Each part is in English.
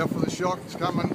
out for the shock. It's coming.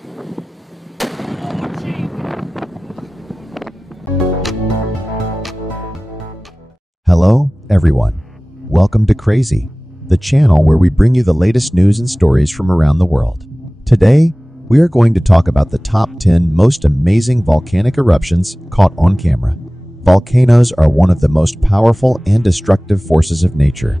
Hello, everyone. Welcome to Crazy, the channel where we bring you the latest news and stories from around the world. Today, we are going to talk about the top 10 most amazing volcanic eruptions caught on camera. Volcanoes are one of the most powerful and destructive forces of nature,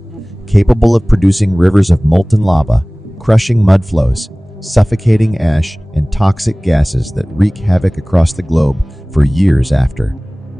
capable of producing rivers of molten lava, crushing mud flows, suffocating ash, and toxic gases that wreak havoc across the globe for years after.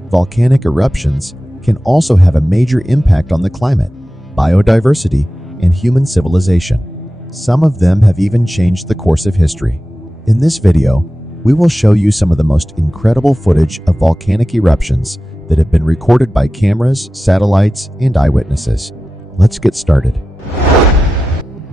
Volcanic eruptions can also have a major impact on the climate, biodiversity, and human civilization. Some of them have even changed the course of history. In this video, we will show you some of the most incredible footage of volcanic eruptions that have been recorded by cameras, satellites, and eyewitnesses. Let's get started.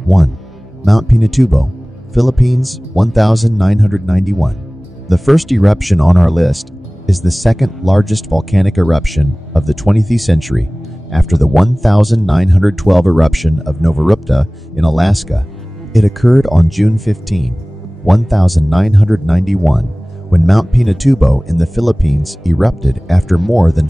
1. Mount Pinatubo, Philippines 1991. The first eruption on our list is the second largest volcanic eruption of the 20th century after the 1912 eruption of Novarupta in Alaska. It occurred on June 15, 1991, when Mount Pinatubo in the Philippines erupted after more than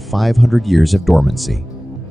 500 years of dormancy.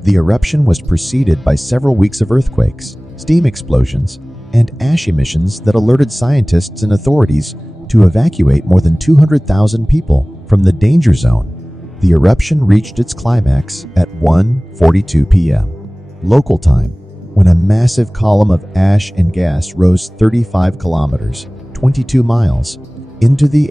The eruption was preceded by several weeks of earthquakes, steam explosions, and ash emissions that alerted scientists and authorities to evacuate more than 200,000 people from the danger zone. The eruption reached its climax at 1:42 p.m. local time when a massive column of ash and gas rose 35 kilometers, 22 miles, into the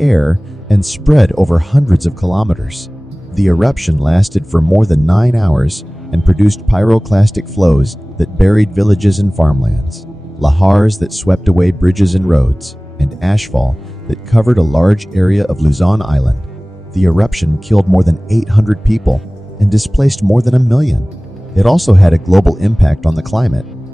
air and spread over hundreds of kilometers. The eruption lasted for more than 9 hours and produced pyroclastic flows that buried villages and farmlands, lahars that swept away bridges and roads, and ashfall that covered a large area of Luzon Island. The eruption killed more than 800 people and displaced more than a million. It also had a global impact on the climate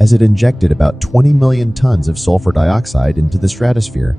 as it injected about 20 million tons of sulfur dioxide into the stratosphere,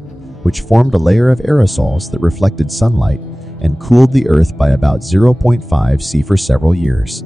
which formed a layer of aerosols that reflected sunlight and cooled the Earth by about 0.5 C for several years.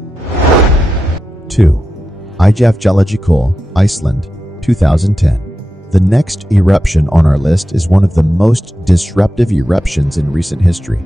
2. Eyjafjallajökull, Iceland, 2010. The next eruption on our list is one of the most disruptive eruptions in recent history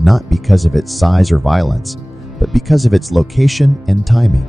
not because of its size or violence, but because of its location and timing.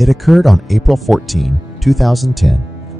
It occurred on April 14, 2010,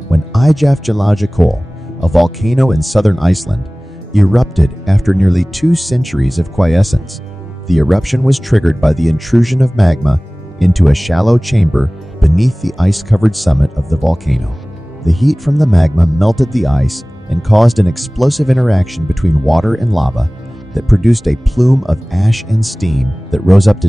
when Eyjafjallajökull, a volcano in southern Iceland, erupted after nearly two centuries of quiescence. The eruption was triggered by the intrusion of magma into a shallow chamber beneath the ice-covered summit of the volcano. The heat from the magma melted the ice and caused an explosive interaction between water and lava that produced a plume of ash and steam that rose up to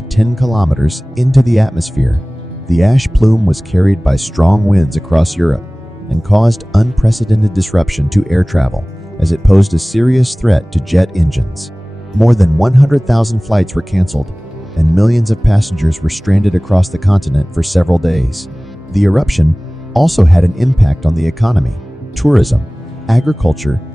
10 kilometers into the atmosphere. The ash plume was carried by strong winds across Europe and caused unprecedented disruption to air travel as it posed a serious threat to jet engines. More than 100,000 flights were canceled and millions of passengers were stranded across the continent for several days. The eruption also had an impact on the economy, tourism, agriculture,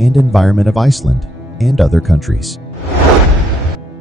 and environment of Iceland and other countries.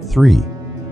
3.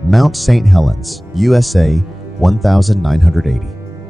Mount St. Helens, USA 1980.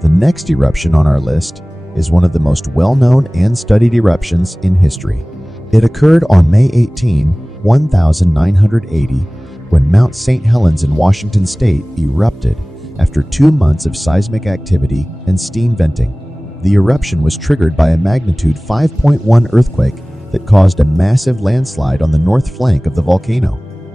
The next eruption on our list is one of the most well-known and studied eruptions in history. It occurred on May 18, 1980, when Mount St. Helens in Washington state erupted after two months of seismic activity and steam venting. The eruption was triggered by a magnitude 5.1 earthquake that caused a massive landslide on the north flank of the volcano.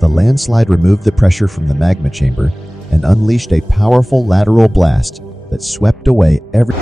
The landslide removed the pressure from the magma chamber and unleashed a powerful lateral blast that swept away every...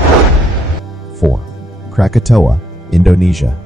4. Krakatoa, Indonesia,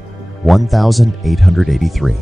1883.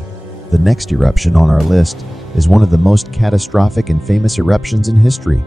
The next eruption on our list is one of the most catastrophic and famous eruptions in history.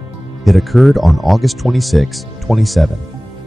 It occurred on August 26, 27,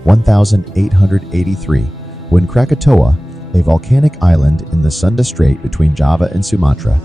1883, when Krakatoa, a volcanic island in the Sunda Strait between Java and Sumatra,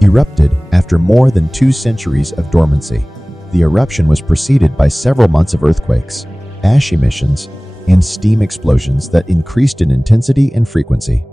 erupted after more than two centuries of dormancy. The eruption was preceded by several months of earthquakes, ash emissions, and steam explosions that increased in intensity and frequency.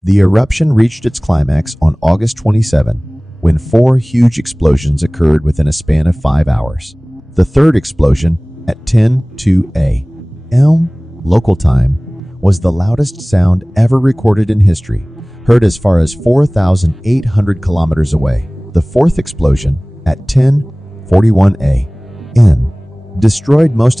The eruption reached its climax on August 27, when four huge explosions occurred within a span of five hours. The third explosion, at 10 2 a, Elm, local time, was the loudest sound ever recorded in history, heard as far as 4,800 kilometers away. The fourth explosion, at 10:41 a.m., destroyed most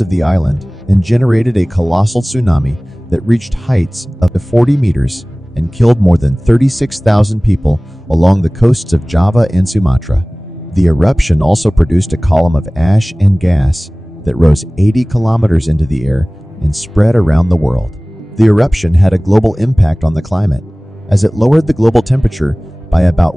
of the island and generated a colossal tsunami that reached heights to 40 meters and killed more than 36,000 people along the coasts of Java and Sumatra. The eruption also produced a column of ash and gas that rose 80 kilometers into the air and spread around the world. The eruption had a global impact on the climate, as it lowered the global temperature by about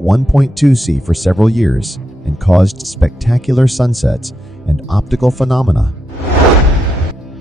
1.2 C for several years and caused spectacular sunsets and optical phenomena.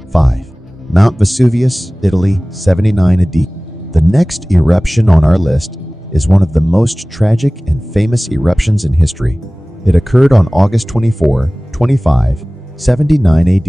5. Mount Vesuvius, Italy, 79 AD. The next eruption on our list is one of the most tragic and famous eruptions in history. It occurred on August 24, 25, 79 AD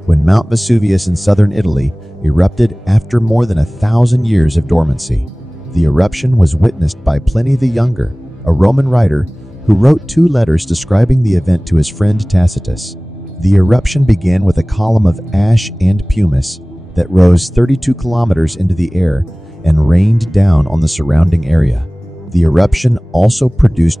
when Mount Vesuvius in southern Italy erupted after more than a thousand years of dormancy. The eruption was witnessed by Pliny the Younger, a Roman writer who wrote two letters describing the event to his friend Tacitus. The eruption began with a column of ash and pumice that rose 32 kilometers into the air and rained down on the surrounding area. The eruption also produced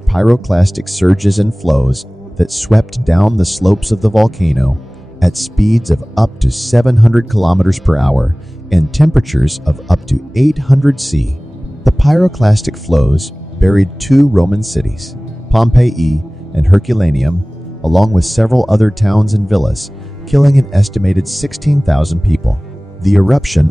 pyroclastic surges and flows that swept down the slopes of the volcano at speeds of up to 700 kilometers per hour and temperatures of up to 800 C. The pyroclastic flows buried two Roman cities, Pompeii and Herculaneum, along with several other towns and villas, killing an estimated 16,000 people. The eruption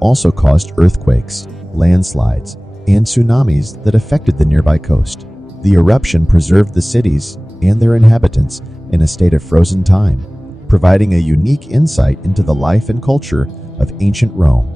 also caused earthquakes, landslides, and tsunamis that affected the nearby coast. The eruption preserved the cities and their inhabitants in a state of frozen time, providing a unique insight into the life and culture of ancient Rome.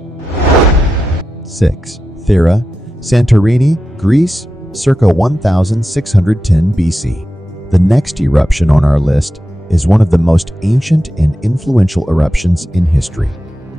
6. Thera, Santorini, Greece, circa 1610 BC. The next eruption on our list is one of the most ancient and influential eruptions in history.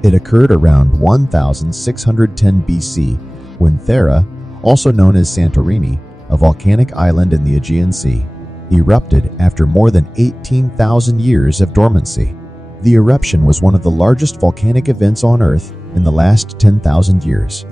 It occurred around 1610 BC when Thera, also known as Santorini, a volcanic island in the Aegean Sea, erupted after more than 18,000 years of dormancy. The eruption was one of the largest volcanic events on Earth in the last 10,000 years,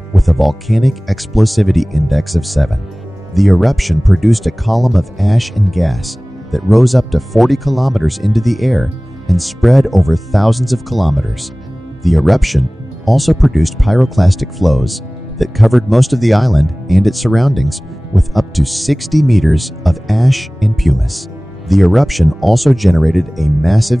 with a volcanic explosivity index of 7. The eruption produced a column of ash and gas that rose up to 40 kilometers into the air and spread over thousands of kilometers. The eruption also produced pyroclastic flows that covered most of the island and its surroundings with up to 60 meters of ash and pumice. The eruption also generated a massive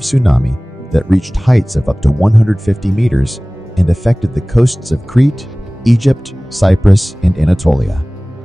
tsunami that reached heights of up to 150 meters and affected the coasts of Crete, Egypt, Cyprus, and Anatolia.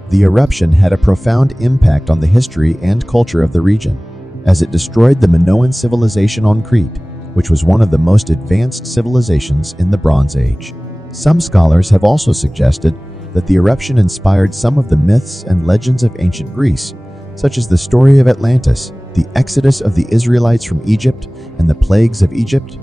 The eruption had a profound impact on the history and culture of the region, as it destroyed the Minoan civilization on Crete, which was one of the most advanced civilizations in the Bronze Age. Some scholars have also suggested that the eruption inspired some of the myths and legends of ancient Greece, such as the story of Atlantis, the exodus of the Israelites from Egypt, and the plagues of Egypt.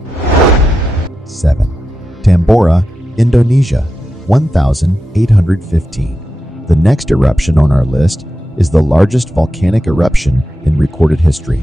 7. Tambora, Indonesia, 1815. The next eruption on our list is the largest volcanic eruption in recorded history.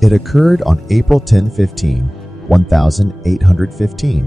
It occurred on April 10 15, 1815,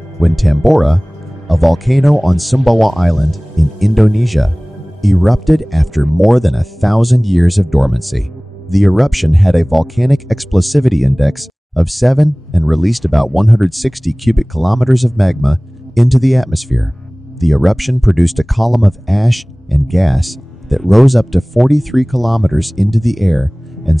when Tambora, a volcano on Sumbawa Island in Indonesia, erupted after more than a thousand years of dormancy. The eruption had a volcanic explosivity index of 7 and released about 160 cubic kilometers of magma into the atmosphere. The eruption produced a column of ash and gas that rose up to 43 kilometers into the air and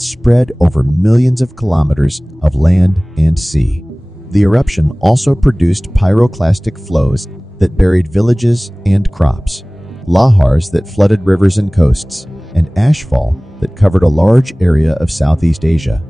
spread over millions of kilometers of land and sea. The eruption also produced pyroclastic flows that buried villages and crops, lahars that flooded rivers and coasts, and ashfall that covered a large area of Southeast Asia.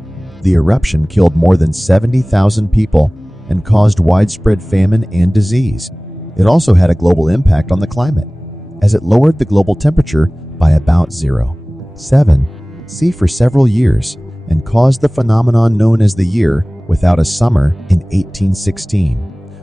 The eruption killed more than 70,000 people and caused widespread famine and disease. It also had a global impact on the climate, as it lowered the global temperature by about zero. 7. C for several years and caused the phenomenon known as the year without a summer in 1816.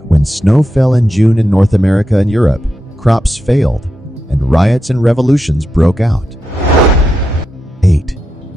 When snow fell in June in North America and Europe, crops failed, and riots and revolutions broke out. 8.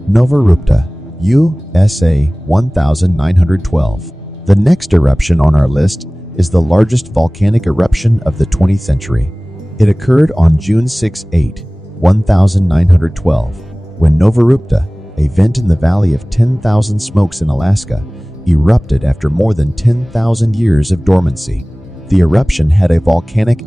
Novarupta, USA 1912. The next eruption on our list is the largest volcanic eruption of the 20th century. It occurred on June 6 8, 1912, when Novarupta, a vent in the Valley of 10,000 Smokes in Alaska, erupted after more than 10,000 years of dormancy. The eruption had a volcanic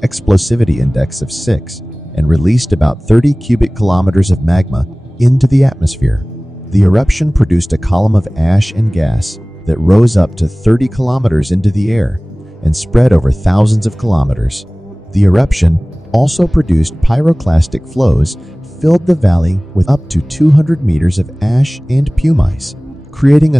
explosivity index of 6 and released about 30 cubic kilometers of magma into the atmosphere. The eruption produced a column of ash and gas that rose up to 30 kilometers into the air and spread over thousands of kilometers. The eruption also produced pyroclastic flows filled the valley with up to 200 meters of ash and pumice, creating a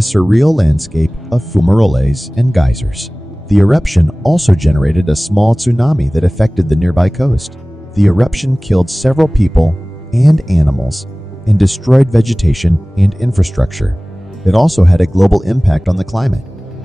surreal landscape of fumaroles and geysers. The eruption also generated a small tsunami that affected the nearby coast. The eruption killed several people and animals and destroyed vegetation and infrastructure. It also had a global impact on the climate,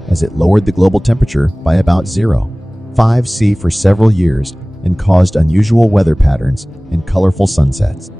as it lowered the global temperature by about zero, 5 C for several years and caused unusual weather patterns and colorful sunsets.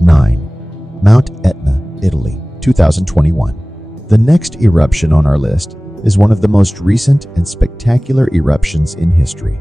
9. Mount Etna, Italy, 2021. The next eruption on our list is one of the most recent and spectacular eruptions in history.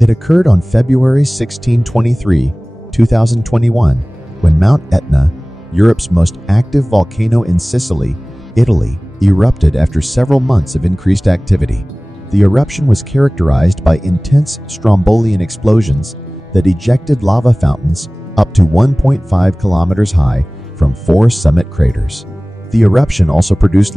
It occurred on February 1623, 2021, when Mount Etna, Europe's most active volcano in Sicily, Italy, erupted after several months of increased activity. The eruption was characterized by intense strombolian explosions that ejected lava fountains up to 1.5 kilometers high from four summit craters. The eruption also produced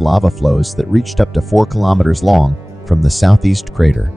lava flows that reached up to 4 kilometers long from the southeast crater.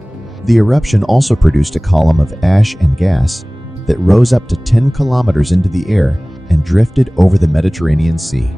The eruption also produced a column of ash and gas that rose up to 10 kilometers into the air and drifted over the Mediterranean Sea.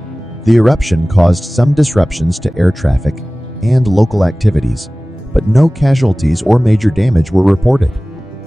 The eruption caused some disruptions to air traffic and local activities, but no casualties or major damage were reported.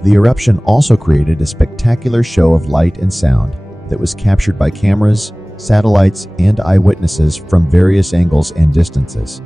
The eruption also created a spectacular show of light and sound that was captured by cameras, satellites, and eyewitnesses from various angles and distances.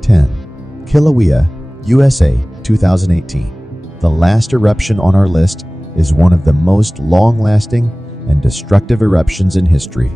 10. Kilauea, USA, 2018. The last eruption on our list is one of the most long-lasting and destructive eruptions in history.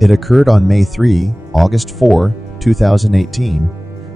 It occurred on May 3, August 4, 2018,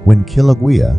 when Kilauea,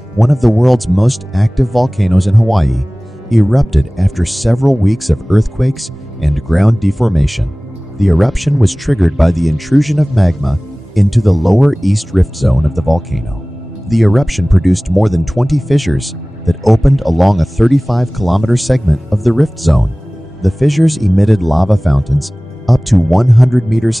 one of the world's most active volcanoes in Hawaii, erupted after several weeks of earthquakes and ground deformation. The eruption was triggered by the intrusion of magma into the lower east rift zone of the volcano. The eruption produced more than 20 fissures that opened along a 35 kilometer segment of the rift zone. The fissures emitted lava fountains up to 100 meters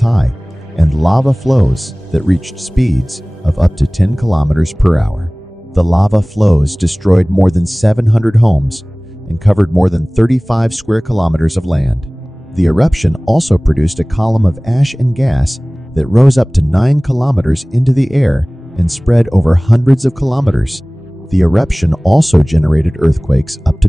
high and lava flows that reached speeds of up to 10 kilometers per hour. The lava flows destroyed more than 700 homes and covered more than 35 square kilometers of land. The eruption also produced a column of ash and gas that rose up to 9 kilometers into the air and spread over hundreds of kilometers. The eruption also generated earthquakes up to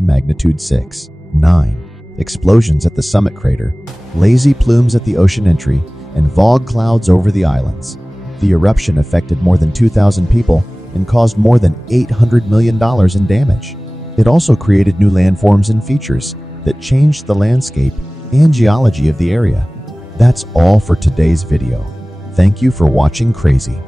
magnitude 6, 9, explosions at the summit crater, lazy plumes at the ocean entry, and fog clouds over the islands. The eruption affected more than 2,000 people and caused more than $800 million in damage. It also created new landforms and features that changed the landscape and geology of the area. That's all for today's video. Thank you for watching Crazy.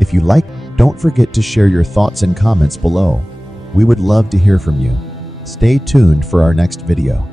If you like, don't forget to share your thoughts and comments below. We would love to hear from you. Stay tuned for our next video.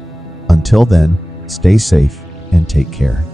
Until then, stay safe and take care.